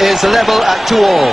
is level at 2 all.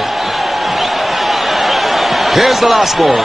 Here's the last ball.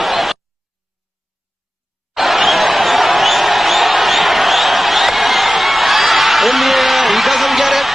In the air, he doesn't get it.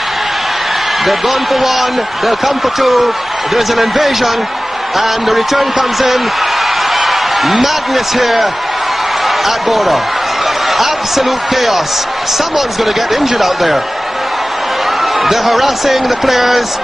They've gone for one, they'll come for two. There's an invasion, and the return comes in. Madness here at Bourda. Absolute chaos. Someone's going to get injured out there. They're harassing the players.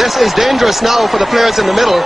This is dangerous now for the players in the middle.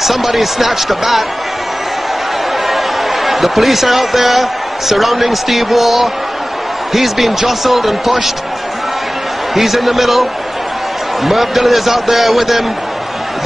Somebody snatched a bat. The police are out there surrounding Steve Waugh. He's been jostled and pushed. He's in the middle. Merv Dillon is out there with him.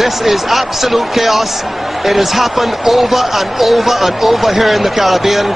This is absolute chaos. It has happened over and over and over here in the Caribbean.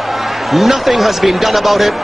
Nothing has been done about it,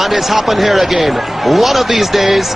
and it's happened here again. One of these days,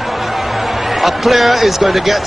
a player is going to get